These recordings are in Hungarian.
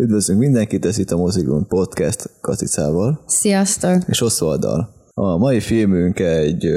Üdvözlünk mindenkit, ez itt a Mozigrund Podcast Katicával. Sziasztok! És Oswalddal. A mai filmünk egy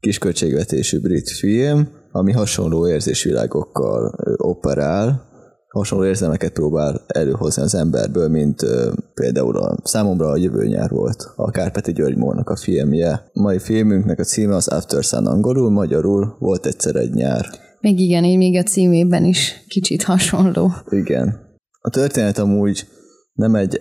kisköltségvetésű brit film, ami hasonló érzésvilágokkal operál, hasonló érzelmeket próbál előhozni az emberből, mint ö, például a számomra a jövő nyár volt a Kárpeti György Mórnak a filmje. Mai filmünknek a címe az After Sun angolul, magyarul volt egyszer egy nyár. Még igen, így még a címében is kicsit hasonló. Igen. A történet amúgy nem egy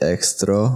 extra,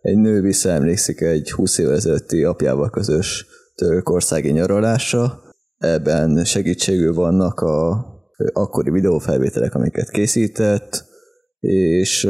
egy nő visszaemlékszik egy 20 évvel ezelőtti apjával közös törökországi nyaralásra, ebben segítségül vannak a akkori videófelvételek, amiket készített, és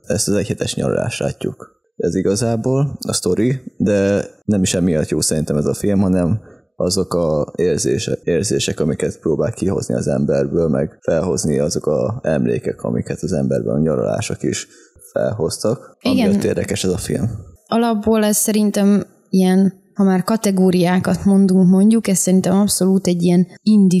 ezt az egyhetes nyaralást látjuk. Ez igazából a sztori, de nem is emiatt jó szerintem ez a film, hanem azok a érzések, érzések, amiket próbál kihozni az emberből, meg felhozni azok a emlékek, amiket az emberben a nyaralások is felhoztak. Igen. Amiatt érdekes ez a film. Alapból ez szerintem ilyen ha már kategóriákat mondunk, mondjuk, ez szerintem abszolút egy ilyen indie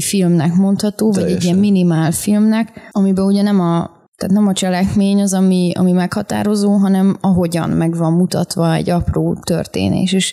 filmnek mondható, Teljesen. vagy egy ilyen minimál filmnek, amiben ugye nem a tehát nem a cselekmény az, ami, ami meghatározó, hanem ahogyan meg van mutatva egy apró történés. És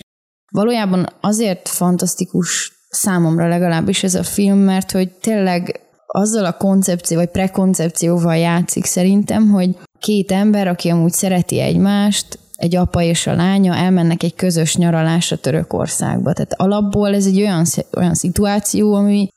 valójában azért fantasztikus számomra legalábbis ez a film, mert hogy tényleg azzal a koncepció, vagy prekoncepcióval játszik szerintem, hogy két ember, aki amúgy szereti egymást, egy apa és a lánya elmennek egy közös nyaralásra Törökországba. Tehát alapból ez egy olyan, olyan szituáció, ami,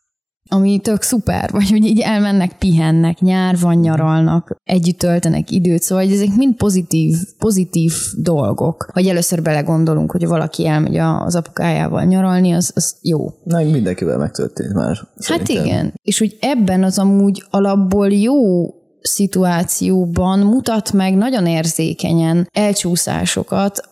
ami tök szuper, vagy hogy így elmennek, pihennek, nyár van, nyaralnak, együtt töltenek időt, szóval ezek mind pozitív, pozitív dolgok. Hogy először belegondolunk, hogy valaki elmegy az apukájával nyaralni, az, az jó. Na, mindenkivel megtörtént már. Szerintem. Hát igen, és hogy ebben az amúgy alapból jó szituációban mutat meg nagyon érzékenyen elcsúszásokat,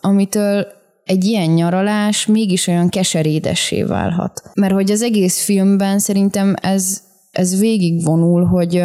amitől egy ilyen nyaralás mégis olyan keserédessé válhat. Mert hogy az egész filmben szerintem ez, ez végigvonul, hogy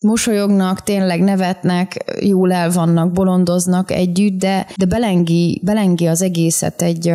mosolyognak, tényleg nevetnek, jól el vannak, bolondoznak együtt, de, de belengi, belengi az egészet egy...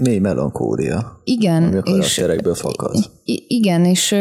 Mély melankólia. Igen. Ami a karakterekből fakad. Igen, és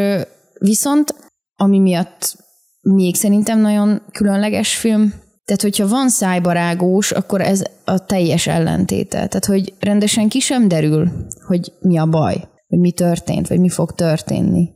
viszont ami miatt még szerintem nagyon különleges film. Tehát, hogyha van szájbarágós, akkor ez a teljes ellentéte. Tehát, hogy rendesen ki sem derül, hogy mi a baj, hogy mi történt, vagy mi fog történni.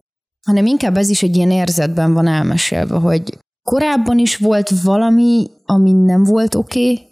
Hanem inkább ez is egy ilyen érzetben van elmesélve, hogy korábban is volt valami, ami nem volt oké, okay,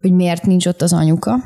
hogy miért nincs ott az anyuka,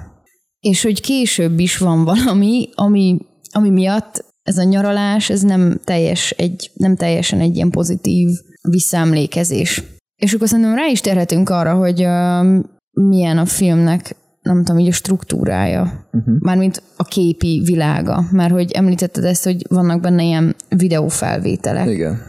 és hogy később is van valami, ami, ami miatt ez a nyaralás, ez nem, teljes egy, nem teljesen egy ilyen pozitív visszaemlékezés. És akkor szerintem rá is terhetünk arra, hogy uh, milyen a filmnek nem tudom, így a struktúrája, uh-huh. mármint a képi világa, mert hogy említetted ezt, hogy vannak benne ilyen videófelvételek. Igen.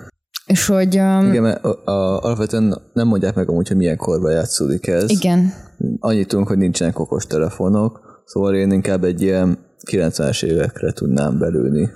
És hogy... Um, Igen, mert a, a, alapvetően nem mondják meg amúgy, hogy milyen korban játszódik ez. Igen. Annyit tudunk, hogy nincsenek okos telefonok, szóval én inkább egy ilyen 90-es évekre tudnám belülni.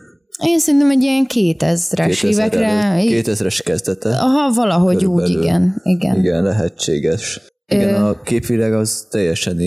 Én szerintem egy ilyen 2000-es évekre. 2000-es kezdete. Aha, valahogy körülbelül. úgy, igen. Igen, igen lehetséges. Igen, Ö... a képvileg az teljesen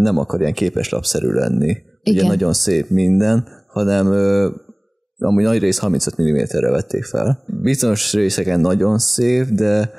nem akar ilyen képeslapszerű lenni. Igen. Ugye nagyon szép minden, hanem amúgy nagy rész 35 mm-re vették fel. Bizonyos részeken nagyon szép, de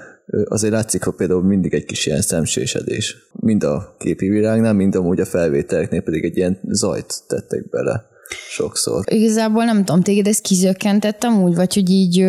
azért látszik, hogy például mindig egy kis ilyen szemsésedés. Mind a képi világnál, mind amúgy a felvételeknél pedig egy ilyen zajt tettek bele sokszor. Igazából nem tudom, téged ez kizökkentett amúgy, vagy hogy így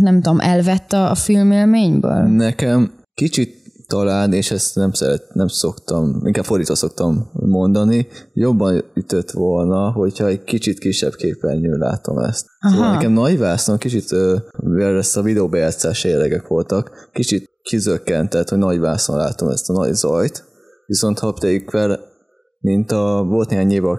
nem tudom, elvett a, a filmélményből? Nekem kicsit talán, és ezt nem szeret, nem szoktam, inkább fordítva szoktam mondani, jobban ütött volna, hogyha egy kicsit kisebb képernyőn látom ezt. Aha. Szóval nekem nagy vászon kicsit, mivel ezt a videóbejátszás jellegek voltak, kicsit kizökkentett, hogy nagy vászon látom ezt a nagy zajt, viszont ha fel mint a volt néhány éve a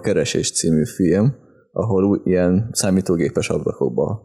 Keresés című film, ahol úgy, ilyen számítógépes ablakokba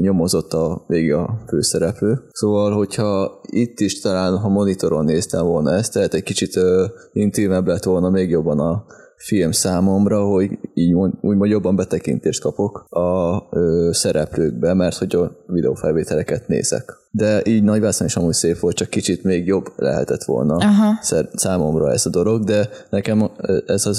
nyomozott a végig a főszereplő. Szóval, hogyha itt is talán, ha monitoron néztem volna ezt, tehát egy kicsit uh, intimebb lett volna még jobban a film számomra, hogy így úgymond jobban betekintést kapok a ö, szereplőkbe, mert hogy a videófelvételeket nézek. De így Nagyvászon is amúgy szép volt, csak kicsit még jobb lehetett volna Aha. számomra ez a dolog, de nekem ez az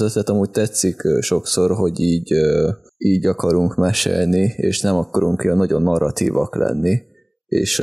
ötlet amúgy tetszik sokszor, hogy így, így akarunk mesélni, és nem akarunk ilyen nagyon narratívak lenni, és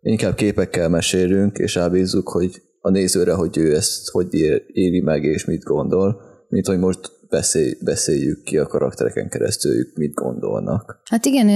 inkább képekkel mesélünk, és rábízzuk, hogy a nézőre, hogy ő ezt hogy éli meg, és mit gondol, mint hogy most beszélj, beszéljük ki a karaktereken keresztül, ők mit gondolnak. Hát igen,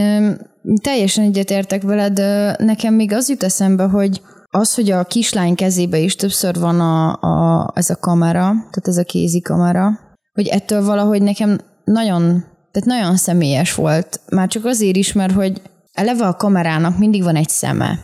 teljesen egyetértek veled. Nekem még az jut eszembe, hogy az, hogy a kislány kezébe is többször van a, a, ez a kamera, tehát ez a kézi kamera, hogy ettől valahogy nekem nagyon, tehát nagyon személyes volt. Már csak azért is, mert hogy eleve a kamerának mindig van egy szeme.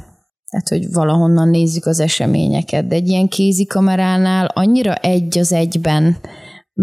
Tehát, hogy valahonnan nézzük az eseményeket, de egy ilyen kézi kameránál annyira egy az egyben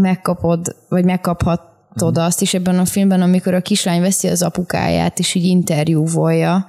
megkapod, vagy megkaphatod mm. azt is ebben a filmben, amikor a kislány veszi az apukáját, és így interjúvolja.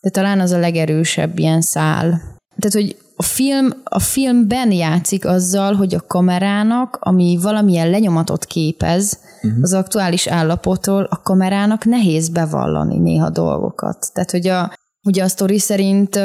De talán az a legerősebb ilyen szál. Tehát, hogy a film, a filmben játszik azzal, hogy a kamerának, ami valamilyen lenyomatot képez uh-huh. az aktuális állapottól, a kamerának nehéz bevallani néha dolgokat. Tehát, hogy a, Ugye a sztori szerint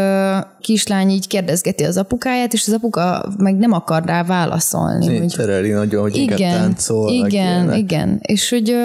kislány így kérdezgeti az apukáját, és az apuka meg nem akar rá válaszolni. Hogy... tereli nagyon, hogy igen, táncol. Igen, igen. És hogy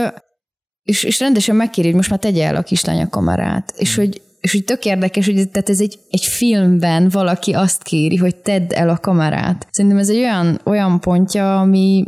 és, és rendesen megkéri, hogy most már tegye el a kislány a kamerát. És hmm. hogy és hogy tök érdekes, hogy tehát ez egy, egy filmben valaki azt kéri, hogy tedd el a kamerát. Szerintem ez egy olyan, olyan pontja, ami,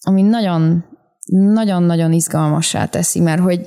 ami nagyon, nagyon-nagyon izgalmassá teszi, mert hogy,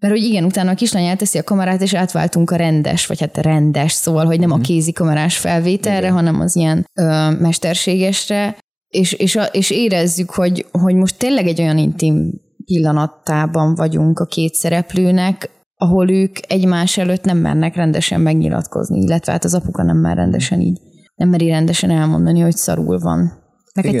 mert hogy igen, utána a kislány elteszi a kamerát, és átváltunk a rendes, vagy hát rendes, szóval, hogy nem a mhm. kézi kamerás felvételre, igen. hanem az ilyen ö, mesterségesre, és, és, a, és érezzük, hogy, hogy most tényleg egy olyan intim pillanatában vagyunk a két szereplőnek, ahol ők egymás előtt nem mernek rendesen megnyilatkozni, illetve hát az apuka nem mer rendesen így, nem meri rendesen elmondani, hogy szarul van. Meg hát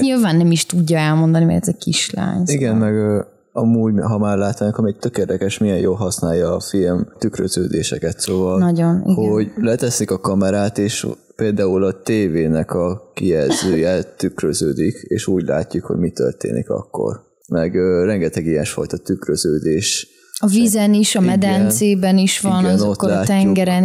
nyilván nem is tudja elmondani, mert ez egy kislány. Igen, szóval. meg amúgy, ha már látnánk, még tök érdekes, milyen jól használja a film tükröződéseket, szóval, Nagyon, igen. hogy leteszik a kamerát, és például a tévének a kijelzője tükröződik, és úgy látjuk, hogy mi történik akkor. Meg ö, rengeteg ilyesfajta tükröződés a vízen is, a medencében is van, igen, azokkor a tengeren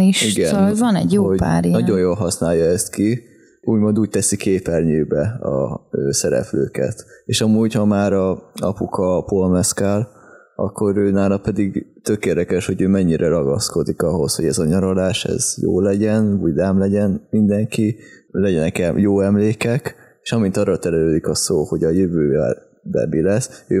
is. Igen, szóval van egy jó pár ilyen. Nagyon jól használja ezt ki, úgymond úgy teszi képernyőbe a szereplőket. És amúgy, ha már a apuka Paul Mescal, akkor ő nála pedig tök érdekes, hogy ő mennyire ragaszkodik ahhoz, hogy ez a nyaralás, ez jó legyen, vidám legyen mindenki, legyenek jó emlékek, és amint arra terelődik a szó, hogy a jövővel Bebi lesz, ő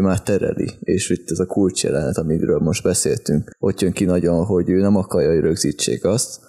már tereli, és itt ez a kulcsjelenet, amiről most beszéltünk, ott jön ki nagyon, hogy ő nem akarja, hogy rögzítsék azt,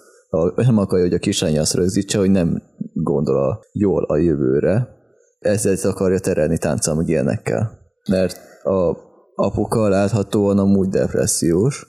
nem akarja, hogy a kislány azt rögzítse, hogy nem gondol a, jól a jövőre, ezzel akarja terelni tánccal, meg ilyenekkel. Mert a apuka láthatóan amúgy depressziós,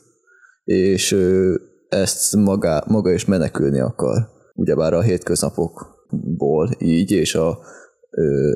és ő ezt maga, maga is menekülni akar. Ugyebár a hétköznapokból így, és a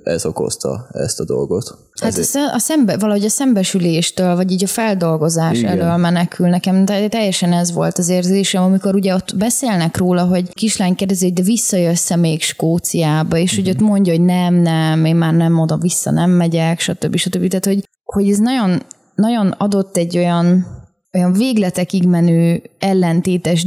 ez okozta ezt a dolgot. Hát Ezért... a szembe, valahogy a szembesüléstől, vagy így a feldolgozás Igen. elől menekül. Nekem teljesen ez volt az érzésem, amikor ugye ott beszélnek róla, hogy kislány kérdezi, hogy de visszajössz-e még Skóciába, és uh-huh. hogy ott mondja, hogy nem, nem, én már nem oda vissza nem megyek, stb. stb. Tehát, hogy, hogy ez nagyon, nagyon adott egy olyan olyan végletekig menő ellentétes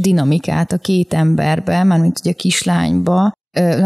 dinamikát a két emberbe, mármint ugye a kislányba,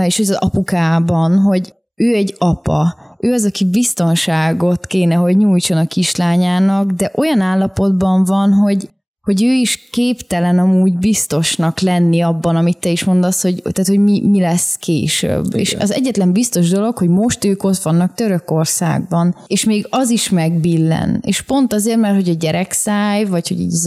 és az apukában, hogy ő egy apa, ő az, aki biztonságot kéne, hogy nyújtson a kislányának, de olyan állapotban van, hogy hogy ő is képtelen amúgy biztosnak lenni abban, amit te is mondasz, hogy, tehát, hogy mi, mi lesz később. Igen. És az egyetlen biztos dolog, hogy most ők ott vannak Törökországban, és még az is megbillen. És pont azért, mert hogy a gyerekszáj, vagy hogy így ez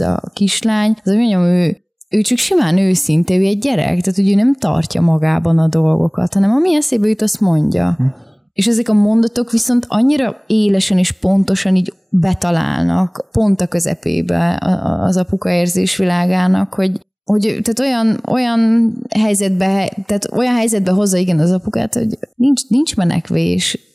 a kislány, az mondjam, ő, ő csak simán őszinte, ő egy gyerek, tehát hogy ő nem tartja magában a dolgokat, hanem ami eszébe jut, azt mondja. Hm. És ezek a mondatok viszont annyira élesen és pontosan így betalálnak pont a közepébe az apuka érzés világának, hogy, hogy tehát olyan, olyan helyzetbe, tehát olyan helyzetbe hozza igen az apukát, hogy nincs, nincs menekvés,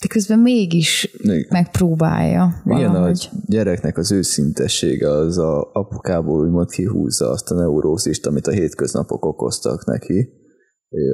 de közben mégis Még. megpróbálja valahogy. Igen, a gyereknek az őszintessége az a apukából úgymond kihúzza azt a neurózist, amit a hétköznapok okoztak neki,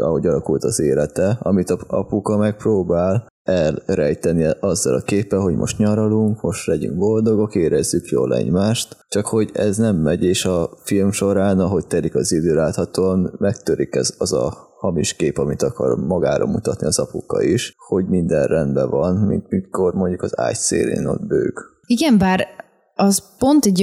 ahogy alakult az élete, amit a apuka megpróbál elrejteni azzal a képe, hogy most nyaralunk, most legyünk boldogok, érezzük jól egymást, csak hogy ez nem megy, és a film során, ahogy telik az idő láthatóan, megtörik ez az a hamis kép, amit akar magára mutatni az apuka is, hogy minden rendben van, mint mikor mondjuk az ágy szélén ott bőg. Igen, bár az pont egy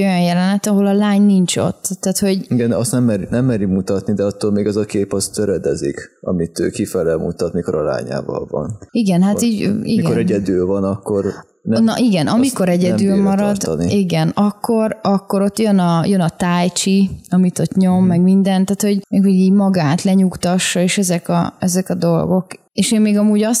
olyan jelenet, ahol a lány nincs ott. Tehát, hogy... Igen, azt nem meri, nem meri mutatni, de attól még az a kép az töredezik, amit ő kifele mutat, mikor a lányával van. Igen, hát így... Igen. Mikor egyedül van, akkor nem, Na igen, amikor egyedül marad, tartani. igen, akkor, akkor ott jön a, jön a tájcsi, amit ott nyom, hmm. meg minden, tehát hogy, meg, hogy így magát lenyugtassa, és ezek a, ezek a dolgok. És én még amúgy azt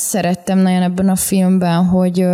szerettem nagyon ebben a filmben, hogy,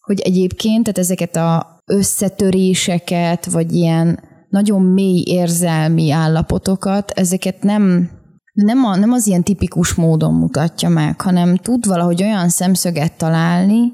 hogy egyébként, tehát ezeket a összetöréseket, vagy ilyen nagyon mély érzelmi állapotokat, ezeket nem, nem, a, nem az ilyen tipikus módon mutatja meg, hanem tud valahogy olyan szemszöget találni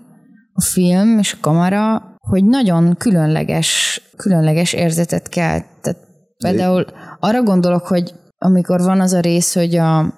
a film és a kamera, hogy nagyon különleges, különleges érzetet kell. Tehát például arra gondolok, hogy amikor van az a rész, hogy a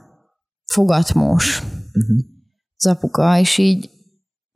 fogatmós uh-huh. az apuka, és így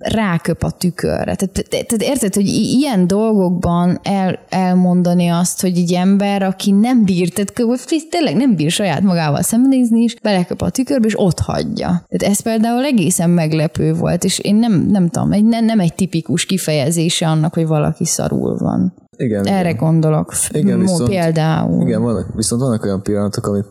ráköp a tükörre. Tehát, tehát érted, hogy ilyen dolgokban el, elmondani azt, hogy egy ember, aki nem bír, tehát tényleg nem bír saját magával szembenézni is, beleköp a tükörbe, és ott hagyja. Tehát ez például egészen meglepő volt, és én nem, nem tudom, egy, nem, nem egy tipikus kifejezése annak, hogy valaki szarul van. Igen, Erre igen. gondolok. Igen, viszont, például. Igen, vannak, viszont vannak olyan pillanatok, amit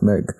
meg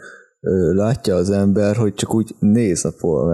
látja az ember, hogy csak úgy néz a Paul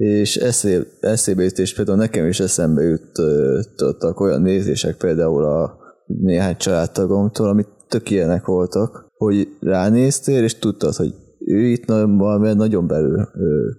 és eszébe, eszébe jut, és például nekem is eszembe jutottak olyan nézések például a néhány családtagomtól, amit tök ilyenek voltak, hogy ránéztél, és tudtad, hogy ő itt valami nagyon belül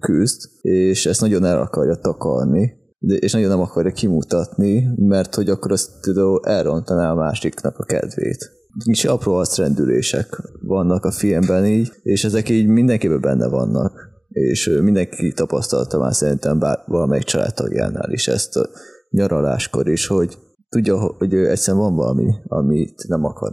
küzd, és ezt nagyon el akarja takarni, de, és nagyon nem akarja kimutatni, mert hogy akkor azt például elrontaná a másiknak a kedvét. Kicsi apró arcrendülések vannak a filmben így, és ezek így mindenképpen benne vannak és mindenki tapasztalta már szerintem bár valamelyik családtagjánál is ezt a nyaraláskor is, hogy tudja, hogy egyszerűen van valami, amit nem akar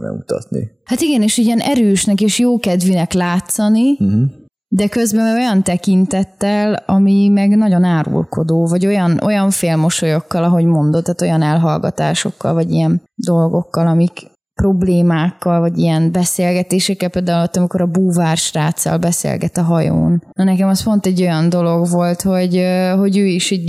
megmutatni. Hát igen, és ilyen erősnek és jókedvinek látszani, uh-huh. de közben olyan tekintettel, ami meg nagyon árulkodó, vagy olyan, olyan félmosolyokkal, ahogy mondod, tehát olyan elhallgatásokkal, vagy ilyen dolgokkal, amik, problémákkal, vagy ilyen beszélgetésekkel, például ott, amikor a búvár sráccal beszélget a hajón. Na nekem az pont egy olyan dolog volt, hogy, hogy ő is egy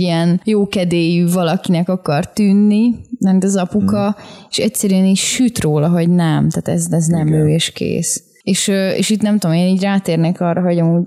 ilyen jókedélyű valakinek akar tűnni, nem az apuka, mm. és egyszerűen is süt róla, hogy nem, tehát ez, ez nem Igen. ő, és kész. És, és itt nem tudom, én így rátérnék arra, hogy amúgy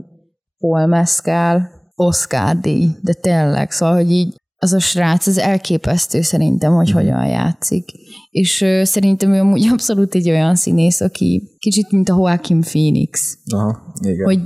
Paul Mescal, Oscar díj, de tényleg, szóval, hogy így az a srác, az elképesztő szerintem, hogy mm. hogyan játszik. És uh, szerintem ő amúgy abszolút egy olyan színész, aki kicsit, mint a Joaquin Phoenix. Aha, igen. Hogy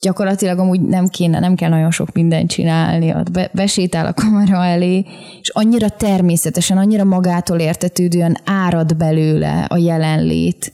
gyakorlatilag amúgy nem kéne, nem kell nagyon sok mindent csinálni, ott be, besétál a kamera elé, és annyira természetesen, annyira magától értetődően árad belőle a jelenlét,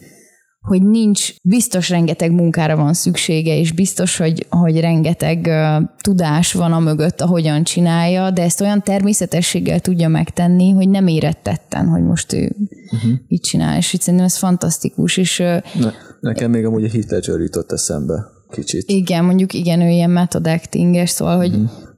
hogy nincs, biztos rengeteg munkára van szüksége, és biztos, hogy, hogy rengeteg uh, tudás van a mögött, ahogyan csinálja, de ezt olyan természetességgel tudja megtenni, hogy nem érettetten, hogy most ő uh-huh. így csinál, és így szerintem ez fantasztikus. És, uh, ne, nekem még amúgy a Heath Ledger jutott eszembe kicsit. Igen, mondjuk igen, ő ilyen method acting szóval, hogy uh-huh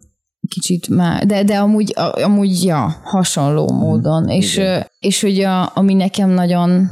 kicsit már, de, de amúgy, amúgy ja, hasonló módon. Mm, és, és hogy a, ami nekem nagyon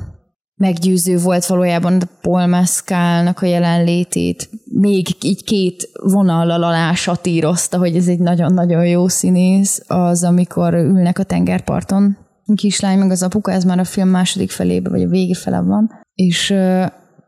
meggyőző volt valójában Paul Mescal-nak a jelenlétét. Még így két vonallal alá satírozta, hogy ez egy nagyon-nagyon jó színész, az, amikor ülnek a tengerparton. A kislány meg az apuka, ez már a film második felébe, vagy a végi fele van, és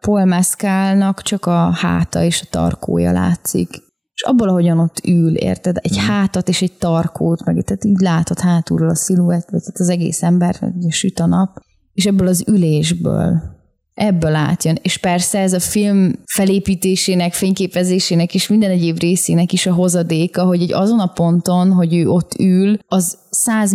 Paul Mescal-nak csak a háta és a tarkója látszik. És abból, ahogyan ott ül, érted, egy mm. hátat és egy tarkót, meg tehát így látod hátulról a sziluett, vagy tehát az egész ember, hogy süt a nap, és ebből az ülésből, ebből átjön. És persze ez a film felépítésének, fényképezésének és minden egyéb részének is a hozadéka, hogy egy azon a ponton, hogy ő ott ül, az száz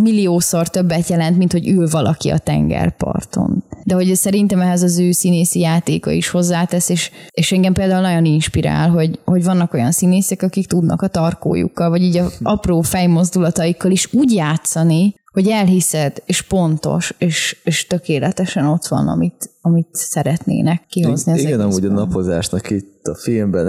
milliószor többet jelent, mint hogy ül valaki a tengerparton. De hogy szerintem ehhez az ő színészi játéka is hozzátesz, és, és engem például nagyon inspirál, hogy, hogy vannak olyan színészek, akik tudnak a tarkójukkal, vagy így a apró fejmozdulataikkal is úgy játszani, hogy elhiszed, és pontos, és, és tökéletesen ott van, amit, amit szeretnének kihozni. Az igen, amúgy a napozásnak itt a filmben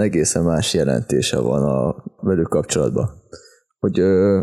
egészen más jelentése van a velük kapcsolatban. Hogy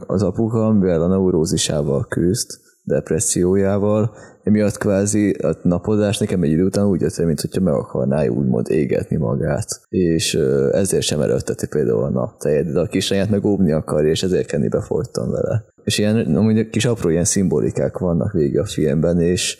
az apuka, mivel a neurózisával küzd, depressziójával, emiatt kvázi a napozás nekem egy idő után úgy jött mint hogyha meg akarná úgymond égetni magát, és ezért sem erőlteti például a naptejet, de a kislányát meg óvni akarja, és ezért kenni befolytam vele. És ilyen, amúgy kis apró ilyen szimbolikák vannak végig a filmben, és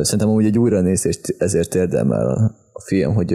szerintem amúgy egy újranézést ezért érdemel a film, hogy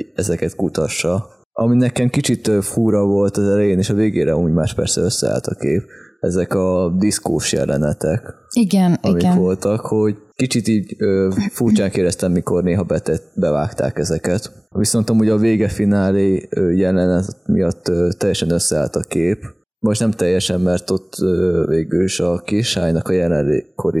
ezeket kutassa. Ami nekem kicsit fura volt az elején, és a végére úgy más persze összeállt a kép, ezek a diszkós jelenetek. Igen, amik igen. voltak, hogy kicsit így ö, furcsán éreztem, mikor néha betett, bevágták ezeket. Viszont amúgy a vége finálé jelenet miatt ö, teljesen összeállt a kép. Most nem teljesen, mert ott ö, végül is a kisánynak a jelenlékori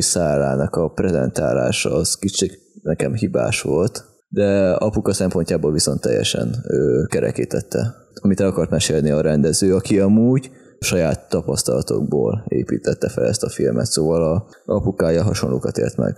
szárának a prezentálása az kicsit nekem hibás volt, de apuka szempontjából viszont teljesen ö, kerekítette. Amit el akart mesélni a rendező, aki amúgy saját tapasztalatokból építette fel ezt a filmet, szóval a apukája hasonlókat ért meg,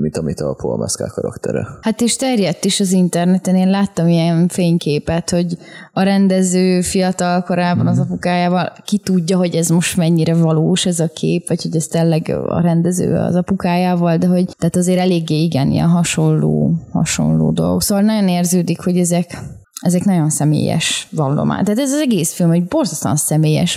mint amit a Paul Mescal karaktere. Hát és terjedt is az interneten, én láttam ilyen fényképet, hogy a rendező fiatal korában az mhm. apukájával, ki tudja, hogy ez most mennyire valós ez a kép, vagy hogy ez tényleg a rendező az apukájával, de hogy tehát azért eléggé igen, ilyen hasonló, hasonló dolgok. Szóval nagyon érződik, hogy ezek ezek nagyon személyes vallomás. Tehát ez az egész film egy borzasztóan személyes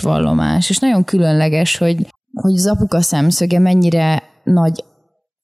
vallomás, és nagyon különleges, hogy, hogy az apuka szemszöge mennyire nagy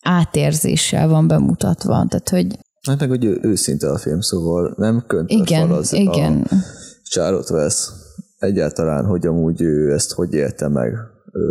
átérzéssel van bemutatva. Tehát, hogy Hát meg, hogy ő, őszinte a film, szóval nem könt igen, az igen. a csárot vesz egyáltalán, hogy amúgy ő ezt hogy élte meg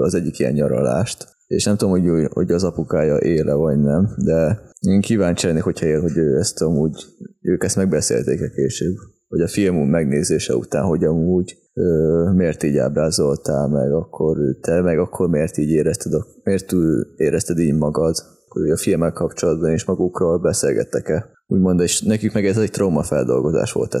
az egyik ilyen nyaralást. És nem tudom, hogy, hogy az apukája éle vagy nem, de én kíváncsi lennék, hogyha él, hogy ő ezt amúgy, ők ezt megbeszélték-e később, hogy a film megnézése után, hogy amúgy ö, miért így ábrázoltál meg, akkor te meg akkor miért így érezted, miért érezted így magad, akkor a filmmel kapcsolatban és magukról beszélgettek-e, úgymond, és nekik meg ez egy traumafeldolgozás volt-e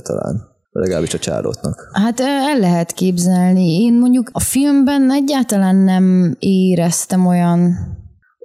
talán? Legalábbis a csárotnak. Hát el lehet képzelni. Én mondjuk a filmben egyáltalán nem éreztem olyan,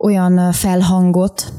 olyan felhangot,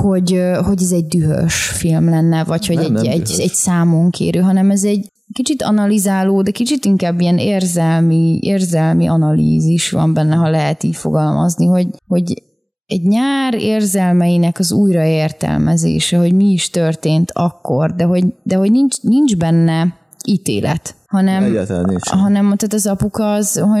hogy, hogy ez egy dühös film lenne, vagy hogy nem, egy, nem egy, egy számon kérő, hanem ez egy kicsit analizáló, de kicsit inkább ilyen érzelmi, érzelmi analízis van benne, ha lehet így fogalmazni, hogy, hogy egy nyár érzelmeinek az újraértelmezése, hogy mi is történt akkor, de hogy, de hogy nincs, nincs benne ítélet, hanem, hanem tehát az apuka az, hogy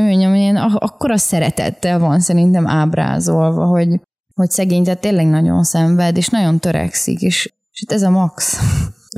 mondjam, ilyen akkora szeretettel van szerintem ábrázolva, hogy, hogy szegény, tehát tényleg nagyon szenved, és nagyon törekszik, és, és ez a max.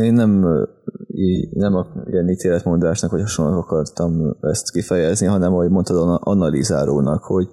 Én nem, nem a ilyen ítéletmondásnak, vagy hasonlóan akartam ezt kifejezni, hanem ahogy mondtad, analizárónak, hogy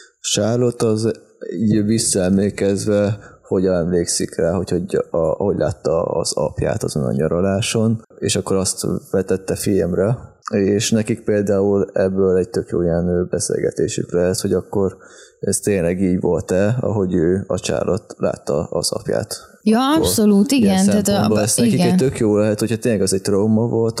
Charlotte az így visszaemlékezve, hogy emlékszik rá, hogy, hogy a, hogy látta az apját azon a nyaraláson, és akkor azt vetette filmre, és nekik például ebből egy tök jó ilyen beszélgetésük lehet, hogy akkor ez tényleg így volt-e, ahogy ő a csárot látta az apját. Ja, abszolút, igen. Tehát a, ez nekik igen. egy tök jó lehet, hogyha tényleg az egy trauma volt,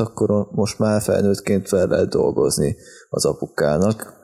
akkor most már felnőttként fel lehet dolgozni az apukának.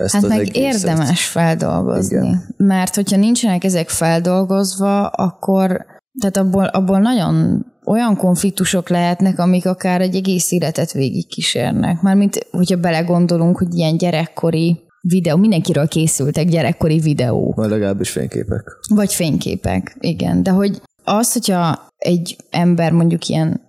Ezt hát meg egészet. érdemes feldolgozni. Igen. Mert hogyha nincsenek ezek feldolgozva, akkor tehát abból, abból nagyon olyan konfliktusok lehetnek, amik akár egy egész életet végigkísérnek. Mármint, hogyha belegondolunk, hogy ilyen gyerekkori videó, mindenkiről készültek gyerekkori videók. Vagy legalábbis fényképek. Vagy fényképek, igen. De hogy az, hogyha egy ember mondjuk ilyen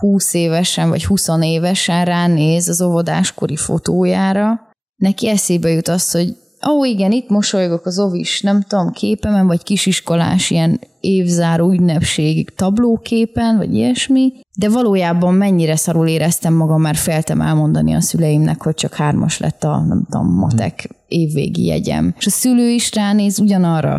20 évesen vagy 20 évesen ránéz az óvodáskori fotójára, neki eszébe jut az, hogy ó, oh, igen, itt mosolygok az ovis, nem tudom, képemen, vagy kisiskolás ilyen évzáró ünnepségig tablóképen, vagy ilyesmi, de valójában mennyire szarul éreztem magam, már feltem elmondani a szüleimnek, hogy csak hármas lett a, nem tudom, matek évvégi jegyem. És a szülő is ránéz ugyanarra a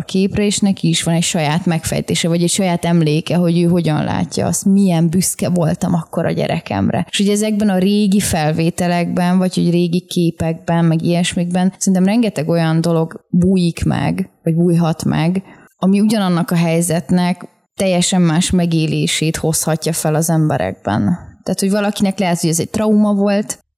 képre, és neki is van egy saját megfejtése, vagy egy saját emléke, hogy ő hogyan látja azt, milyen büszke voltam akkor a gyerekemre. És ugye ezekben a régi felvételekben, vagy hogy régi képekben, meg ilyesmikben, szerintem rengeteg olyan dolog bújik meg, vagy bújhat meg, ami ugyanannak a helyzetnek teljesen más megélését hozhatja fel az emberekben. Tehát, hogy valakinek lehet, hogy ez egy trauma volt,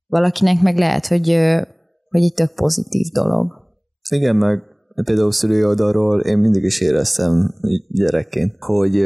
valakinek meg lehet, hogy, hogy egy tök pozitív dolog. Igen, meg például szülői oldalról én mindig is éreztem gyerekként, hogy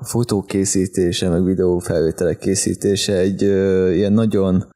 fotókészítése, meg videófelvételek készítése egy ilyen nagyon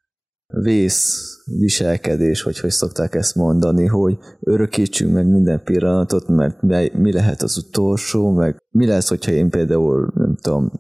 vész viselkedés, hogy hogy szokták ezt mondani, hogy örökítsünk meg minden pillanatot, mert mi lehet az utolsó, meg mi lesz, hogyha én például, nem tudom,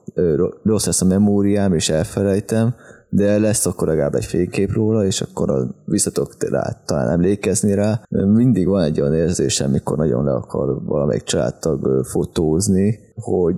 rossz lesz a memóriám, és elfelejtem, de lesz akkor legalább egy fénykép róla, és akkor visszatok rá talán emlékezni rá. Mindig van egy olyan érzésem, mikor nagyon le akar valamelyik családtag fotózni, hogy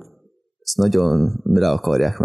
ezt nagyon le akarják,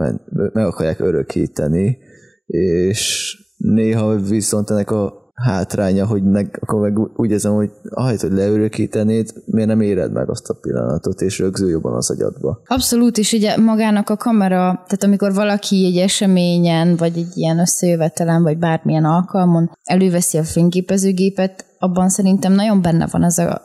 meg akarják örökíteni, és néha viszont ennek a hátránya, hogy meg, akkor meg úgy érzem, hogy ahelyett, hogy leörökítenéd, miért nem éred meg azt a pillanatot, és rögzül jobban az agyadba. Abszolút, és ugye magának a kamera, tehát amikor valaki egy eseményen, vagy egy ilyen összejövetelen, vagy bármilyen alkalmon előveszi a fényképezőgépet, abban szerintem nagyon benne van az a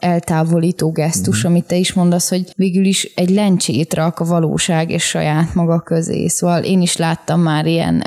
eltávolító gesztus, mm-hmm. amit te is mondasz, hogy végül is egy lencsét rak a valóság és saját maga közé. Szóval én is láttam már ilyen,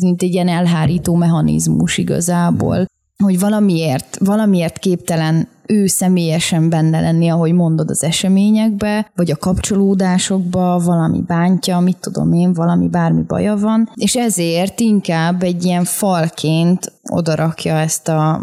mint egy ilyen elhárító mechanizmus igazából, hogy valamiért, valamiért képtelen ő személyesen benne lenni, ahogy mondod az eseményekbe, vagy a kapcsolódásokba, valami bántja, mit tudom én, valami bármi baja van, és ezért inkább egy ilyen falként odarakja ezt a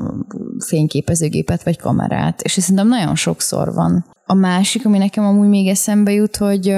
fényképezőgépet vagy kamerát, és ez szerintem nagyon sokszor van. A másik, ami nekem amúgy még eszembe jut, hogy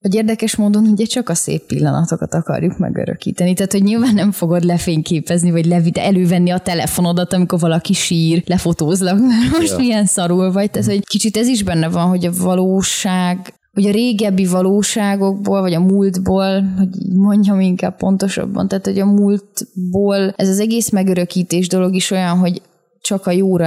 hogy érdekes módon ugye csak a szép pillanatokat akarjuk megörökíteni. Tehát, hogy nyilván nem fogod lefényképezni, vagy levid, elővenni a telefonodat, amikor valaki sír, lefotózlak, mert most ja. milyen szarul vagy. Tehát, hogy kicsit ez is benne van, hogy a valóság hogy a régebbi valóságokból, vagy a múltból, hogy mondjam inkább pontosabban, tehát hogy a múltból ez az egész megörökítés dolog is olyan, hogy csak a jóra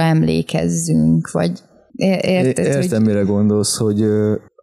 emlékezzünk, vagy érted? Értem, hogy... mire gondolsz, hogy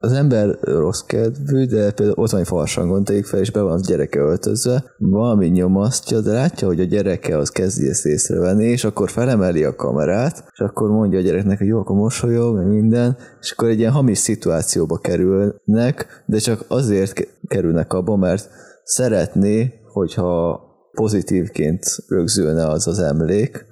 az ember rossz kedvű, de például ott van egy farsangon, tegyük fel, és be van a gyereke öltözve, valami nyomasztja, de látja, hogy a gyereke az kezdi ezt észrevenni, és akkor felemeli a kamerát, és akkor mondja a gyereknek, hogy jó, akkor mosolyog, meg minden, és akkor egy ilyen hamis szituációba kerülnek, de csak azért kerülnek abba, mert szeretné, hogyha pozitívként rögzülne az az emlék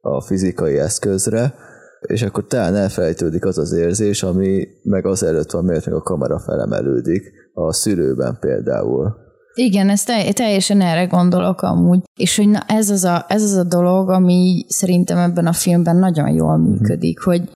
a fizikai eszközre, és akkor talán elfelejtődik az az érzés, ami meg az előtt van, miért meg a kamera felemelődik, a szülőben például. Igen, ez teljesen erre gondolok amúgy. És hogy na ez az a, ez az a dolog, ami szerintem ebben a filmben nagyon jól mhm. működik, mm. hogy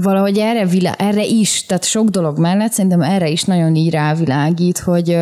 valahogy erre, vilá, erre is, tehát sok dolog mellett szerintem erre is nagyon így rávilágít, hogy,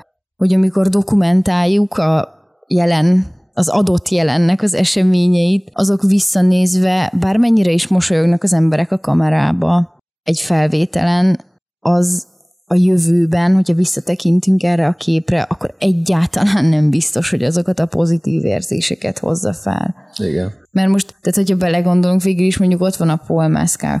hogy amikor dokumentáljuk a jelen az adott jelennek az eseményeit, azok visszanézve, bármennyire is mosolyognak az emberek a kamerába egy felvételen, az a jövőben, hogyha visszatekintünk erre a képre, akkor egyáltalán nem biztos, hogy azokat a pozitív érzéseket hozza fel. Igen. Mert most, tehát hogyha belegondolunk, végül is mondjuk ott van a Paul Mescal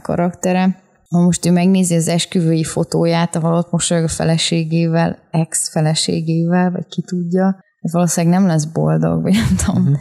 karaktere, ha most ő megnézi az esküvői fotóját, ahol ott mosolyog a feleségével, ex-feleségével, vagy ki tudja, valószínűleg nem lesz boldog, vagy nem tudom. Uh-huh.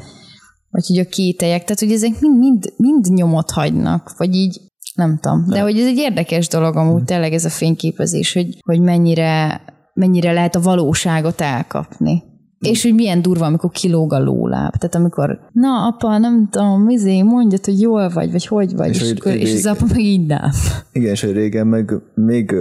Vagy hogy a kételyek, tehát hogy ezek mind, mind, mind nyomot hagynak, vagy így nem tudom. De, De hogy ez egy érdekes dolog amúgy uh-huh. tényleg ez a fényképezés, hogy, hogy mennyire, mennyire lehet a valóságot elkapni. És hogy milyen durva, amikor kilóg a lóláb. Tehát amikor, na apa, nem tudom, izé, mondjad, hogy jól vagy, vagy hogy vagy, és, és, akkor, és az apa meg így nem. Igen, és hogy régen meg még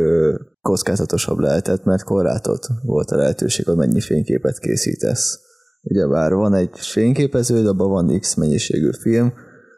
kockázatosabb lehetett, mert korlátot volt a lehetőség, hogy mennyi fényképet készítesz. bár van egy fényképeződ, abban van X mennyiségű film,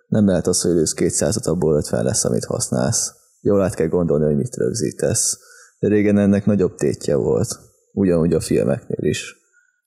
nem lehet az, hogy elősz 200 abból 50 lesz, amit használsz. Jól át kell gondolni, hogy mit rögzítesz. De régen ennek nagyobb tétje volt. Ugyanúgy a filmeknél is.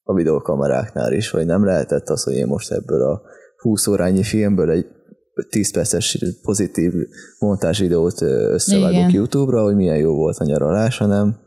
A videókameráknál is, hogy nem lehetett az, hogy én most ebből a 20 órányi filmből egy 10 perces pozitív montázs videót összevágok Igen. YouTube-ra, hogy milyen jó volt a nyaralás, hanem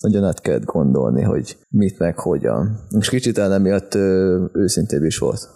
nagyon át kellett gondolni, hogy mit meg hogyan. És kicsit el miatt őszintébb is volt.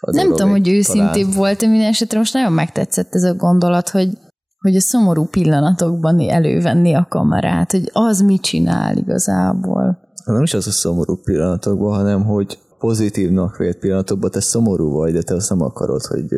Nem tudom, hogy őszintébb talán. volt, minden esetre most nagyon megtetszett ez a gondolat, hogy, hogy a szomorú pillanatokban elővenni a kamerát, hogy az mit csinál igazából. Nem is az a szomorú pillanatokban, hanem hogy pozitívnak vélt pillanatokban te szomorú vagy, de te azt nem akarod, hogy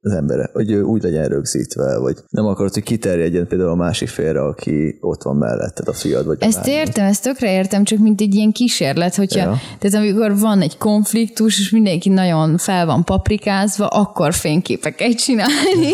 az embere, hogy úgy legyen rögzítve, vagy nem akarod, hogy kiterjedjen például a másik félre, aki ott van melletted, a fiad, vagy Ezt a értem, ezt tökre értem, csak mint egy ilyen kísérlet, hogyha, ja. tehát amikor van egy konfliktus, és mindenki nagyon fel van paprikázva, akkor fényképeket csinálni.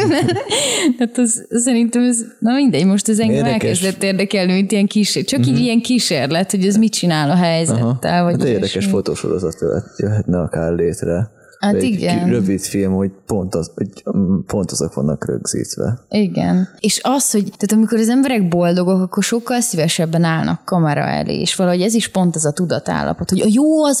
tehát az, szerintem ez, na mindegy, most ez engem érdekes. elkezdett érdekelni, mint ilyen kísérlet, csak uh-huh. így mhm. ilyen kísérlet, hogy ez mit csinál a helyzettel. Aha. Vagy hát érdekes fotósorozat jöhetne akár létre Hát egy igen. rövid film, hogy pont, az, hogy pont azok vannak rögzítve. Igen. És az, hogy tehát amikor az emberek boldogok, akkor sokkal szívesebben állnak kamera elé, és valahogy ez is pont ez a tudatállapot, hogy a jó az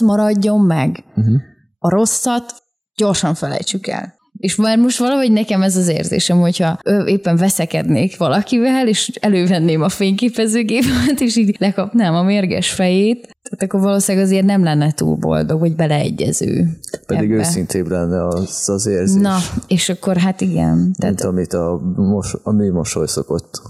maradjon meg, uh-huh. a rosszat gyorsan felejtsük el. És már most valahogy nekem ez az érzésem, hogyha éppen veszekednék valakivel, és elővenném a fényképezőgépet, és így lekapnám a mérges fejét, tehát akkor valószínűleg azért nem lenne túl boldog, vagy beleegyező. Pedig ebbe. őszintébb lenne az az érzés. Na, és akkor hát igen. Mint tehát... amit a, mos, a mi mosoly szokott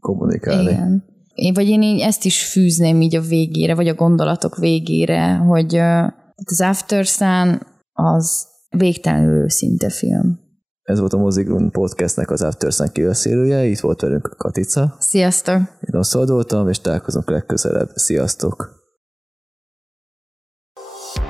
kommunikálni. Igen. Én, vagy én így ezt is fűzném így a végére, vagy a gondolatok végére, hogy uh, az After Sun az végtelenül őszinte film. Ez volt a Mozigrun podcastnek az After Sun kiveszélője, itt volt velünk Katica. Sziasztok! Én Oszaldoltam, és találkozunk legközelebb. Sziasztok!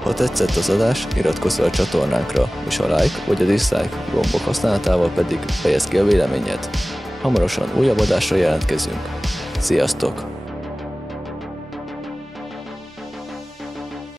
Ha tetszett az adás, iratkozz fel a csatornánkra, és a like vagy a dislike gombok használatával pedig fejezd ki a véleményed. Hamarosan újabb adásra jelentkezünk. Sziasztok!